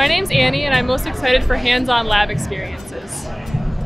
My name's Annie, and I'm most excited for hands-on lab experiences.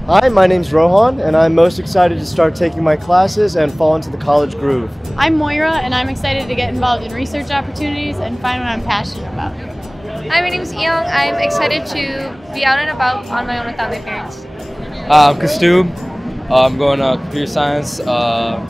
Hi, my name's Rohan, and I'm most excited to start taking my classes and fall into the college groove. I'm Moira, and I'm excited to get involved in research opportunities and find what I'm passionate about. Hi, my name is Eong. I'm excited to be out and about on my own without my parents. Uh, I'm Kastu. Uh, I'm going to computer science. Uh,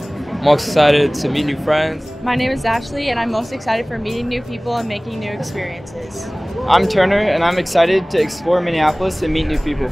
I'm most excited to meet new friends. My name is Ashley, and I'm most excited for meeting new people and making new experiences. I'm Turner, and I'm excited to explore Minneapolis and meet new people.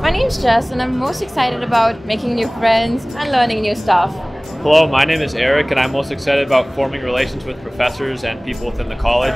My name's Jess, and I'm most excited about making new friends and learning new stuff. Hello, my name is Eric, and I'm most excited about forming relations with professors and people within the college.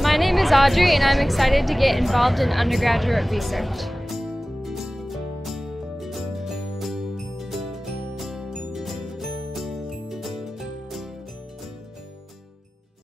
My name is Audrey, and I'm excited to get involved in undergraduate research.